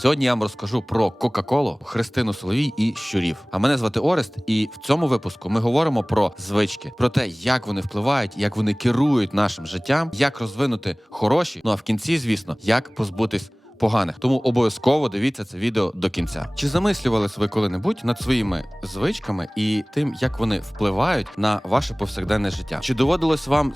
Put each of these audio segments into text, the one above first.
Сьогодні я вам розкажу про Кока-Колу, Христину Соловій і щурів. А мене звати Орест, і в цьому випуску ми говоримо про звички, про те, як вони впливають, як вони керують нашим життям, як розвинути хороші. Ну а в кінці, звісно, як позбутись. Поганих, тому обов'язково дивіться це відео до кінця. Чи замислювались ви коли-небудь над своїми звичками і тим, як вони впливають на ваше повсякденне життя? Чи доводилось вам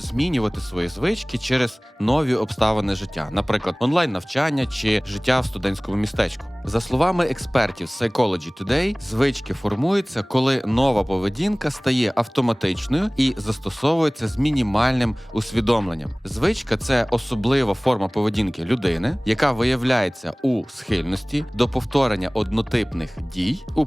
змінювати свої звички через нові обставини життя, наприклад, онлайн навчання чи життя в студентському містечку? За словами експертів Psychology Today, звички формуються, коли нова поведінка стає автоматичною і застосовується з мінімальним усвідомленням. Звичка це особлива форма поведінки людини, яка виявляється у схильності до повторення однотипних дій у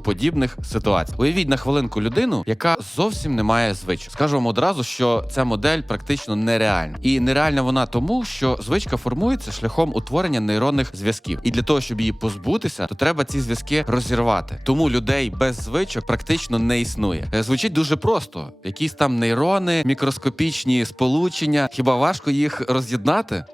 подібних ситуаціях. Уявіть на хвилинку людину, яка зовсім не має звичок. Скажу вам одразу, що ця модель практично нереальна, і нереальна вона тому, що звичка формується шляхом утворення нейронних зв'язків, і для того, щоб її позбутися, то треба ці зв'язки розірвати. Тому людей без звичок практично не існує. Е, Звучить дуже просто: якісь там нейрони, мікроскопічні сполучення. Хіба важко їх роз'єднати?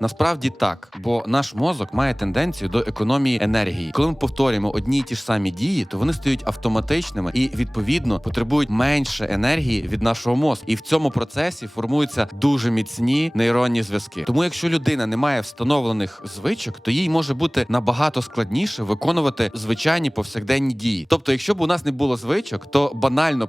Насправді так, бо наш мозок має тенденцію до економії енергії. Коли ми повторюємо одні й ті ж самі дії, то вони стають автоматичними і відповідно потребують менше енергії від нашого мозку. І в цьому процесі формуються дуже міцні нейронні зв'язки. Тому, якщо людина не має встановлених звичок, то їй може бути набагато складніше виконувати звичайні повсякденні дії. Тобто, якщо б у нас не було звичок, то банально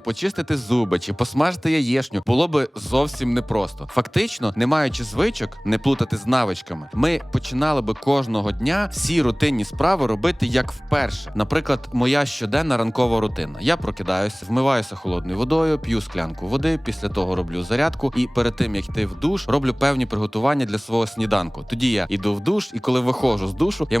почистити зуби чи посмажити яєшню було би зовсім непросто. Фактично, не маючи звичок, не плутати з навичками, ми починали би кожного дня всі рутинні справи робити як вперше. Наприклад, моя щоденна ранкова рутина. Я прокидаюся, вмиваюся холодною водою, п'ю склянку води. Після того роблю зарядку, і перед тим як йти в душ, роблю певні приготування для свого сніданку. Тоді я іду в душ, і коли виходжу з душу, я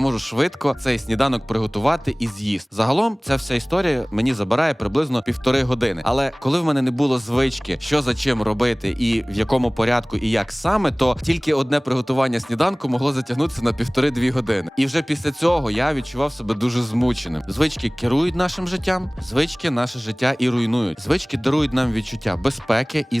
можу швидко цей сніданок приготувати і з'їсти. Загалом ця вся історія мені забирає приблизно півтори години. Але коли в мене не було звички, що за чим робити, і в якому порядку, і як саме, то тільки одне приготування сніданку могло затягнутися на півтори-дві години. І вже після цього я відчував себе дуже змученим. Звички керують нашим життям, звички наше життя і руйнують. Звички дарують нам відчуття безпеки і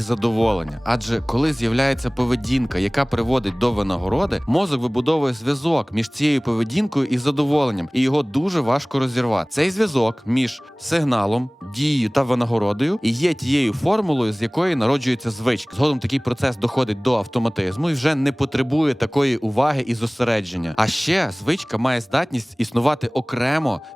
задоволення. Адже коли з'являється поведінка, яка приводить до винагороди, мозок вибудовує зв'язок між цією поведінкою і задоволенням, і його дуже важко розірвати. Цей зв'язок між сигналом, дією та винагородою і є тією формулою, з якої народжується звичка. Згодом такий процес доходить до автоматизму і вже не потребує такої уваги і зосередження. А ще звичка має здатність існувати окремо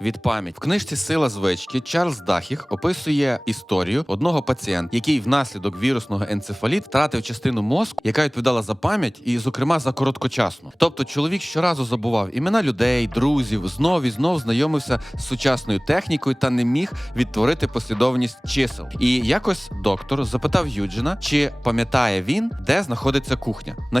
від пам'яті. В книжці Сила звички Чарльз Дахіх описує історію одного пацієнта, який внаслідок вірусного енцефаліт втратив частину мозку, яка відповідала за пам'ять, і, зокрема, за короткочасну. Тобто, чоловік щоразу забував імена людей, друзів, знов і знов знайомився з сучасною технікою та не міг відтворити послідовність чисел. І якось доктор запитав Юджина, чи пам'ятає він, де знаходиться кухня. На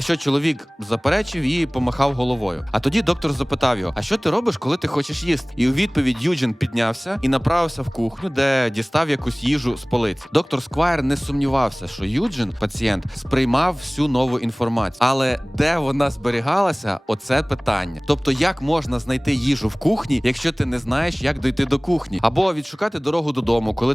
що чоловік заперечив і помахав головою. А тоді доктор запитав його: А що ти робиш, коли ти хочеш їсти? І у відповідь Юджин піднявся і направився в кухню, де дістав якусь їжу з полиці. Доктор Сквайр не сумнівався, що Юджин, пацієнт, сприймав всю нову інформацію. Але де вона зберігалася, оце питання. Тобто, як можна знайти їжу в кухні, якщо ти не знаєш, як дойти до кухні, або відшукати дорогу додому, коли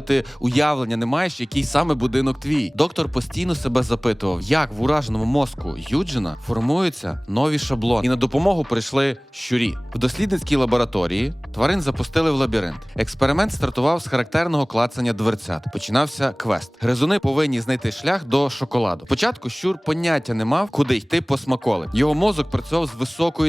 ти уявлення не маєш, який саме будинок твій. Доктор постійно себе запитував, як в ураженому мозку Юджина формуються нові шаблони, і на допомогу прийшли щурі в дослідницькій лабораторії. Тварин запустили в лабіринт. Експеримент стартував з характерного клацання дверцят. Починався квест. Гризуни повинні знайти шлях до шоколаду. Спочатку щур поняття не мав, куди йти по смаколи. Його мозок працював з високою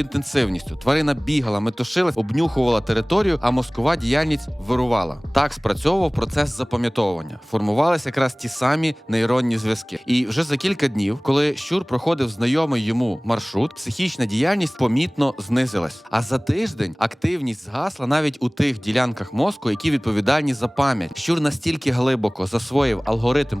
інтенсивністю. Тварина бігала, метушилась, обнюхувала територію, а мозкова діяльність вирувала. Так спрацьовував процес запам'ятовування. Формувалися якраз ті самі нейронні зв'язки. І вже за кілька днів, коли щур проходив знайомий йому маршрут, психічна діяльність помітно знизилась. А за тиждень активність згасла навіть у тих ділянках мозку, які відповідальні за пам'ять. Щур настільки глибоко засвоїв алгоритм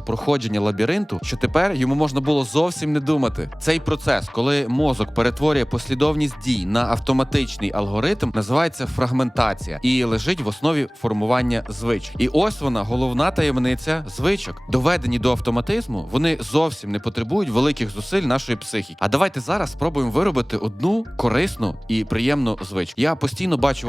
проходження лабіринту, що тепер йому можна було зовсім не думати. Цей процес, коли мозок перетворює послідовність дій на автоматичний алгоритм, називається фрагментація і лежить в основі формування звичок. І ось вона головна таємниця звичок. Доведені до автоматизму, вони зовсім не потребують великих зусиль нашої психіки. А давайте зараз спробуємо виробити одну корисну і приємну звичку. Я постійно бачу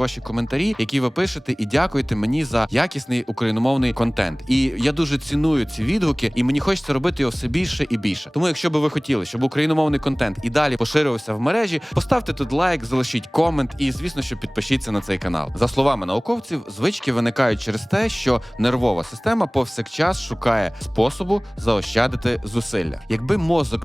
ваші коментарі, які ви пишете, і дякуєте мені за якісний україномовний контент. І я дуже ціную ці відгуки, і мені хочеться робити його все більше і більше. Тому, якщо би ви хотіли, щоб україномовний контент і далі поширювався в мережі, поставте тут лайк, залишіть комент і, звісно, що підпишіться на цей канал. За словами науковців, звички виникають через те, що нервова система повсякчас шукає способу заощадити зусилля. Якби мозок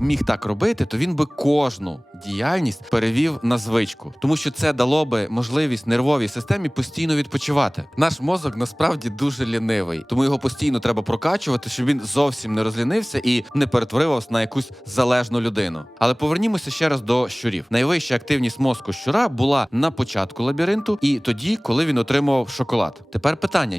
міг так робити, то він би кожну діяльність перевів на звичку, тому що це дало би можливість нервовій системі постійно відпочивати. Наш мозок насправді дуже лінивий, тому його постійно треба прокачувати, щоб він зовсім не розлінився і не перетворився на якусь залежну людину. Але повернімося ще раз до щурів. Найвища активність мозку щура була на початку лабіринту і тоді, коли він отримував шоколад. Тепер питання: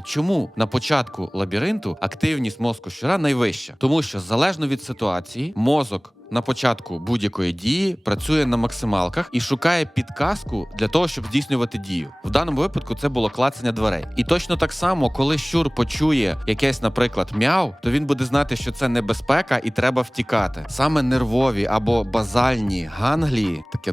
чому на початку лабіринту активність мозку щура найвища? Тому що залежно від ситуації, мозок на початку будь-якої дії працює на максималках і шукає підказку для того, щоб здійснювати дію. В даному випадку це було клацання дверей. І точно так само, коли щур почує якесь, наприклад, мяу, то він буде знати, що це небезпека і треба втікати. Саме нервові або базальні ганглії, таке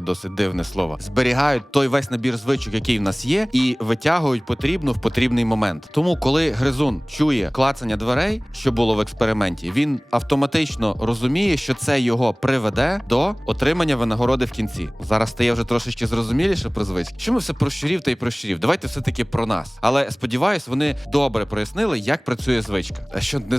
досить дивне слово, зберігають той весь набір звичок, який в нас є, і витягують потрібну в потрібний момент. Тому, коли гризун чує клацання дверей, що було в експерименті, він автоматично розуміє, що це його приведе до отримання винагороди в кінці. Зараз стає вже трошечки зрозуміліше про ми все про щурів та й про щурів? Давайте все таки про нас. Але сподіваюсь, вони добре прояснили, як працює звичка. А що не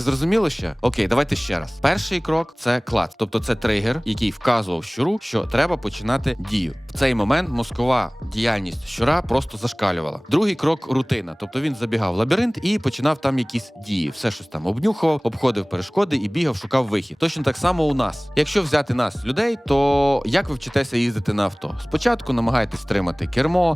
зрозуміло ще? Окей, давайте ще раз. Перший крок це клад, тобто це тригер, який вказував щуру, що треба починати дію. В цей момент мозкова діяльність щура просто зашкалювала. Другий крок рутина, тобто він забігав в лабіринт і починав там якісь дії. Все щось там обнюхував, обходив перешкоди і бігав, шукав вихід. Точно так само у нас. Якщо взяти нас, людей, то як ви вчитеся їздити на авто? Спочатку намагайтесь тримати кермо,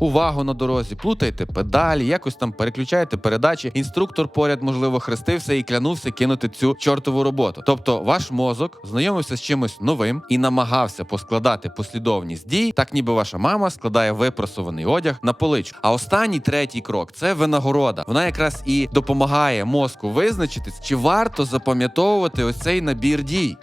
увагу на дорозі, плутайте педалі, якось там переключаєте передачі. Інструктор поряд, можливо, хрестився і клянувся кинути цю чортову роботу. Тобто, ваш мозок знайомився з чимось новим і намагався поскладати послідовність дій, так ніби ваша мама складає випросований одяг на поличку. А останній третій крок це винагорода. Вона якраз і допомагає мозку визначитись, чи варто запам'ятовувати ось цей набір дій.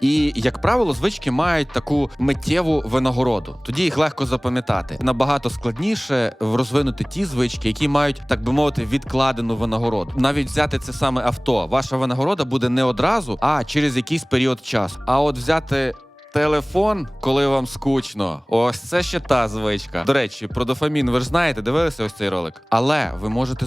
І як правило, звички мають таку миттєву винагороду. Тоді їх легко запам'ятати. Набагато складніше розвинути ті звички, які мають, так би мовити, відкладену винагороду. Навіть взяти це саме авто. Ваша винагорода буде не одразу, а через якийсь період часу. А от взяти. Телефон, коли вам скучно, ось це ще та звичка. До речі, про дофамін ви ж знаєте, дивилися ось цей ролик. Але ви можете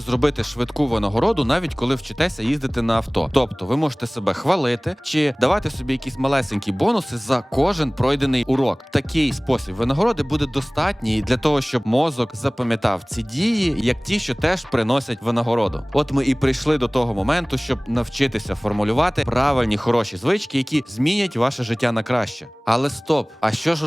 зробити швидку винагороду, навіть коли вчитеся їздити на авто. Тобто, ви можете себе хвалити чи давати собі якісь малесенькі бонуси за кожен пройдений урок. Такий спосіб винагороди буде достатній для того, щоб мозок запам'ятав ці дії, як ті, що теж приносять винагороду. От ми і прийшли до того моменту, щоб навчитися формулювати правильні хороші звички, які змінять ваше життя на краще. Але стоп, а що ж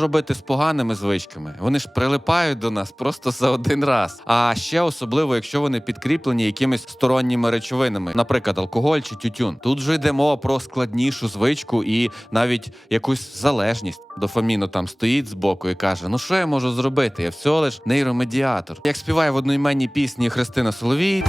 робити з поганими звичками? Вони ж прилипають до нас просто за один раз. А ще особливо, якщо вони підкріплені якимись сторонніми речовинами, наприклад, алкоголь чи тютюн. Тут же йде мова про складнішу звичку і навіть якусь залежність. Дофаміно там стоїть збоку і каже: Ну що я можу зробити? Я всього лиш нейромедіатор. Як співає в одноіменній пісні Христина Соловій.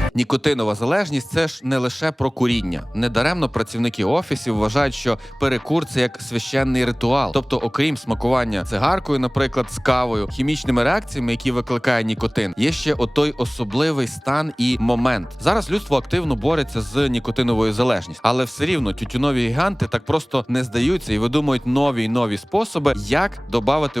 Нікотинова залежність це ж не лише про куріння. Недаремно працівники офісів вважають, що перекур це як священний ритуал. Тобто, окрім смакування цигаркою, наприклад, з кавою, хімічними реакціями, які викликає нікотин, є ще отой особливий стан і момент. Зараз людство активно бореться з нікотиновою залежністю, але все рівно тютюнові гіганти так просто не здаються і видумують нові й нові способи, як додати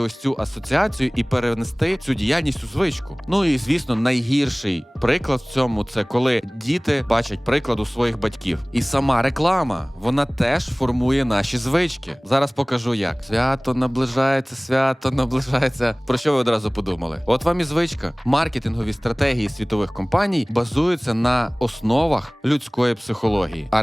ось цю асоціацію і перенести цю діяльність у звичку. Ну і звісно, найгірший приклад в цьому це коли діти бачать приклад у своїх батьків. І сама реклама вона теж формує наші звички. Зараз покажу як. Свято наближається, свято наближається. Про що ви одразу подумали? От вам і звичка. Маркетингові стратегії світових компаній базуються на основах людської психології. А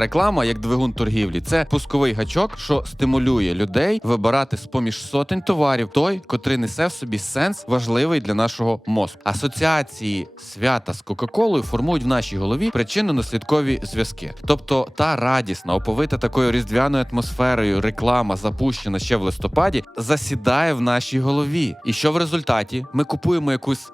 реклама, як двигун торгівлі, це пусковий гачок, що стимулює людей вибирати з поміж сотень товарів той, котрий несе в собі сенс важливий для нашого мозку. Асоціації свята з Кока-Колою формують в нашій голові причинно-наслідкові зв'язки. Тобто та радісна, оповита такою різдвяною атмосферою реклама, запущена ще в листопаді, засідає в нашій голові. І що в результаті? Ми купуємо якусь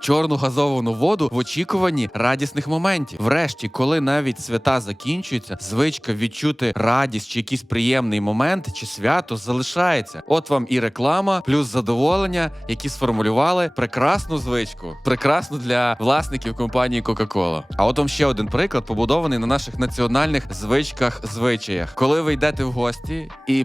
чорну газовану воду в очікуванні радісних моментів. Врешті, коли навіть свята закінчуються, звичка відчути радість чи якийсь приємний момент чи свято залишається. От вам і реклама, плюс задоволення, які сформулювали прекрасну звичку, прекрасну для власників компанії Coca-Cola. А от вам ще один приклад, побудований на наших національних звичках, звичаях. Коли ви йдете в гості і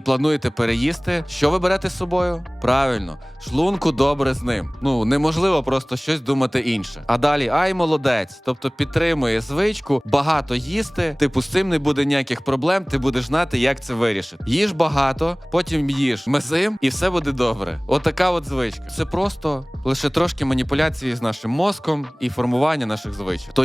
плануєте переїсти, що ви берете з собою? Правильно, шлунку добре з ним. Ну неможливо просто щось думати інше. А далі, ай, молодець, тобто підтримує звичку, багато їсти. Типу, з цим не буде ніяких проблем. Ти будеш знати, як це вирішити. Їж багато, потім їж мезим, і все буде добре. Отака от звичка. Це просто лише трошки маніпуляції з нашим мозком і формування наших звичок. То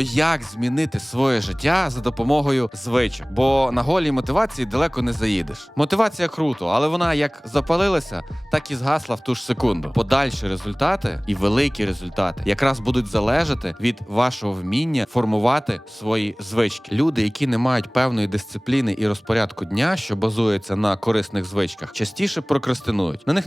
як змінити своє життя за допомогою звичок? Бо на голій мотивації далеко не заїдеш. Мотивація круто, але вона як запалилася, так і згасла в ту ж секунду. Подальші результати і великі результати якраз будуть залежати від вашого вміння формувати свої звички. Люди, які не мають певної дисципліни і розпорядку дня, що базується на корисних звичках, частіше прокрастинують. На них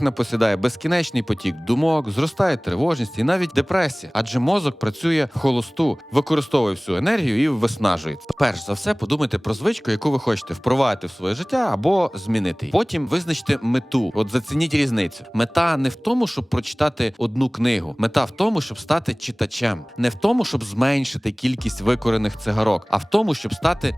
напосідає безкінечний потік думок, зростає тривожність і навіть депресія, адже мозок працює в холосту, використовує всю енергію і виснажується. Перш за все, подумайте про звичку, яку ви хочете впровадити в своє життя або змінити. Потім визначте мету. От зацініть різницю. Мета не в тому, щоб прочитати одну книгу. Мета в тому, щоб стати читачем, не в тому, щоб зменшити кількість викорених цигарок, а в тому, щоб стати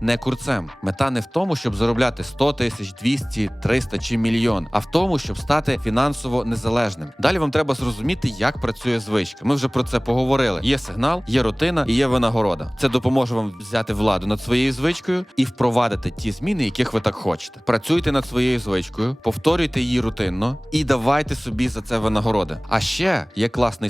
не курцем. Мета не в тому, щоб заробляти 100 тисяч, 200, 300 чи мільйон, а в тому, щоб стати фінансово незалежним. Далі вам треба зрозуміти, як працює звичка. Ми вже про це поговорили. Є сигнал, є рутина і є винагорода. Це допоможе вам взяти владу над своєю звичкою і впровадити ті зміни, яких ви так хочете. Працюйте над своєю звичкою, повторюйте її рутинно і давайте собі за це винагороди. А ще є класний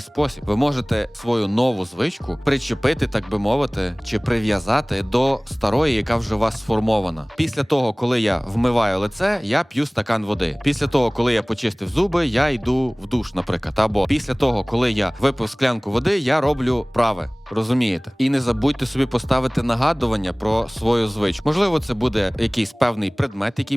спосіб. Ви можете свою нову звичку причепити, так би мовити, чи прив'язати до старої, яка вже у вас сформована. Після того, коли я вмиваю лице, я п'ю стакан води. Після того, коли я почистив зуби, я йду в душ, наприклад. Або після того, коли я випив склянку води, я роблю праве. Розумієте, і не забудьте собі поставити нагадування про свою звичку. Можливо, це буде якийсь певний предмет, який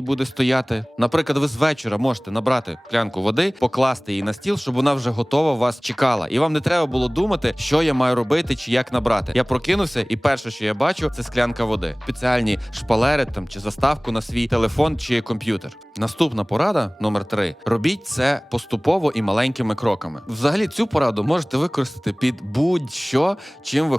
буде стояти. Наприклад, ви з вечора можете набрати склянку води, покласти її на стіл, щоб вона вже готова вас чекала. І вам не треба було думати, що я маю робити чи як набрати. Я прокинувся, і перше, що я бачу, це склянка води. Спеціальні шпалери там чи заставку на свій телефон чи комп'ютер. Наступна порада номер три: робіть це поступово і маленькими кроками. Взагалі, цю пораду можете використати під будь-що, чим ви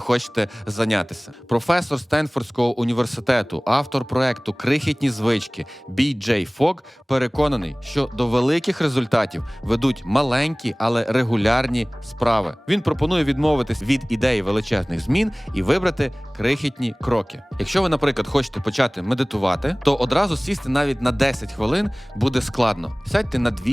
хочете зайнятися. Професор Стенфордського університету, автор проекту Крихітні звички Бі Джей Фог переконаний, що до великих результатів ведуть маленькі, але регулярні справи. Він пропонує відмовитись від ідеї величезних змін і вибрати крихітні кроки. Якщо ви, наприклад, хочете почати медитувати, то одразу сісти навіть на 10 хвилин буде складно. Сядьте на 2,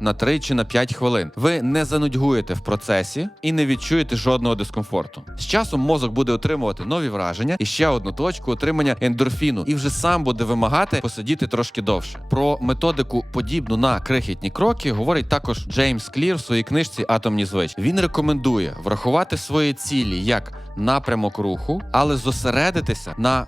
на 3 чи на 5 хвилин. Ви не занудьгуєте в процесі і не відчуєте жодного дискомфорту. З часом мозок буде отримувати нові враження і ще одну точку отримання ендорфіну, і вже сам буде вимагати посидіти трошки довше. Про методику, подібну на крихітні кроки, говорить також Джеймс Клір в своїй книжці Атомні звички. Він рекомендує врахувати свої цілі як напрямок руху, але зосередитися на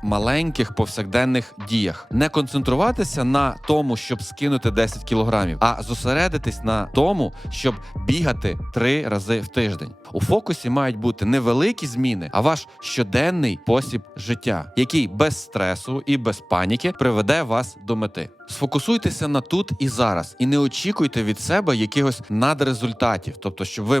маленьких повсякденних діях, не концентруватися на тому, щоб скинути 10 кілограмів, а зосередитись на тому, щоб бігати три рази в тиждень. У фокусі мають бути не великі зміни, а ваш щоденний спосіб життя, який без стресу і без паніки приведе вас до мети. Сфокусуйтеся на тут і зараз, і не очікуйте від себе якихось надрезультатів, тобто, що ви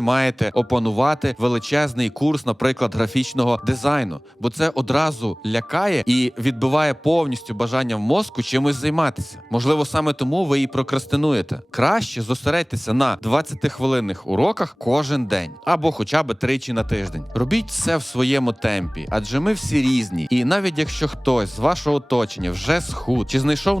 маєте опанувати величезний курс, наприклад, графічного дизайну, бо це одразу лякає і відбиває повністю бажання в мозку чимось займатися. Можливо, саме тому ви і прокрастинуєте. Краще зосередьтеся на 20-хвилинних уроках кожен день або хоча б тричі на тиждень. Робіть все в своєму темпі, адже ми всі різні. І навіть якщо хтось з вашого оточення вже схуд чи знайшов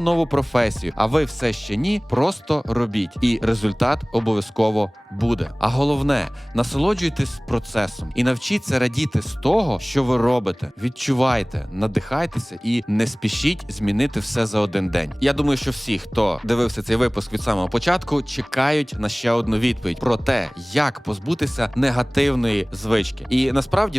нову професію, а ви все ще ні, просто робіть, і результат обов'язково буде. А головне, насолоджуйтесь процесом і навчіться радіти з того, що ви робите. Відчувайте, надихайтеся і не спішіть змінити все за один день. Я думаю, що всі, хто дивився цей випуск від самого початку, чекають на ще одну відповідь про те, як позбутися негативної звички. І насправді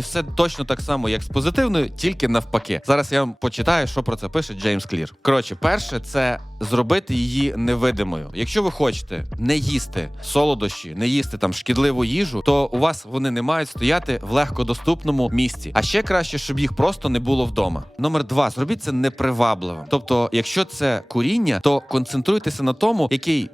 все точно так само, як з позитивною, тільки навпаки. Зараз я вам почитаю, що про це пише Джеймс Клір. Коротше, перше, це зробити її невидимою. Якщо ви хочете не їсти солодощі, не їсти там шкідливу їжу, то у вас вони не мають стояти в легкодоступному місці. А ще краще, щоб їх просто не було вдома. Номер два зробіть це непривабливим. Тобто, якщо це куріння, то концентруйтеся на тому, який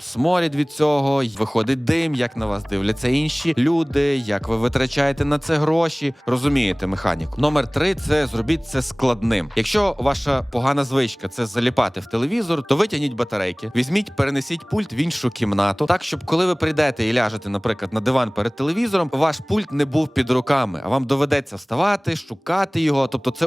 сморід від цього, виходить дим, як на вас дивляться інші люди, як ви витрачаєте на це гроші. Розумієте механіку. Номер три це зробіть це складним. Якщо ваша погана звичка це заліпати в телевізор, то витягніть батарейки, візьміть, перенесіть пульт в іншу кімнату, так щоб коли ви прийдете і ляжете, наприклад, на диван перед телевізором, ваш пульт не був під руками, а вам доведеться вставати, шукати його. Тобто, це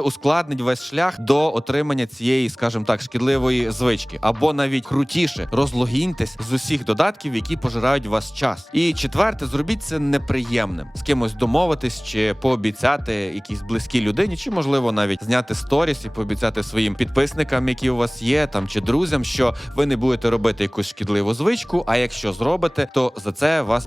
ускладнить весь шлях до отримання цієї, скажімо так, шкідливої звички, або навіть крутіше розлогіньтесь з усіх додатків, які пожирають вас час. І четверте, зробіть це неприємним з кимось домовитись чи пообіцяти якійсь близькій людині, чи можливо навіть зняти сторіс і пообіцяти своїм підписникам, які у вас є, там чи друзям, що ви не будете робити якусь шкідливу звичку. А якщо зробите, то за це вас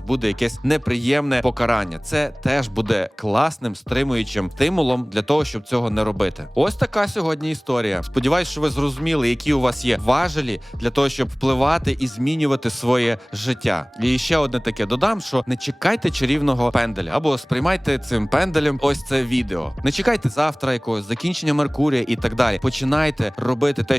буде якесь неприємне покарання. Це теж буде класним стримуючим стимулом для того, щоб цього не робити. Ось така сьогодні історія. Сподіваюсь, що ви зрозуміли, які у вас є важелі для того, щоб впливати і змінювати своє життя. І ще одне таке додам: що не чекайте чарівного пенделя або сприймайте цим пенделем ось це відео. Не чекайте завтра якогось закінчення Меркурія і так далі. Починайте робити те,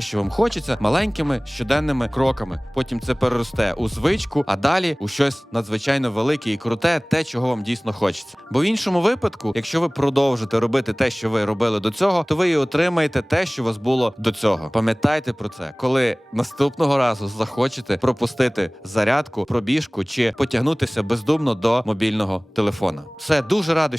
що вам хочеться, маленькими щоденними кроками. Потім це переросте у звичку, а далі у щось надзвичайно велике і круте, те, чого вам дійсно хочеться. Бо в іншому випадку, якщо ви продовжите робити те, що ви робили до цього, то ви і отримаєте те, що у вас було до цього. Пам'ятайте про це, коли наступного разу захочете пропустити зарядку, пробіжку чи потягнутися бездумно до мобільного телефона. Все дуже радий,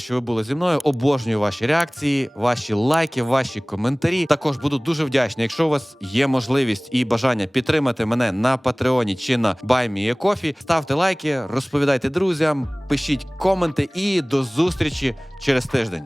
що ви були зі мною. Обожнюю ваші реакції, ваші лайки, ваші коментарі. Також буду дуже вдячний, якщо у вас є можливість і бажання підтримати мене на Патреоні чи на Баймієкофі, ставте лайки, розповідайте друзям, пишіть коменти і до зустрічі через тиждень.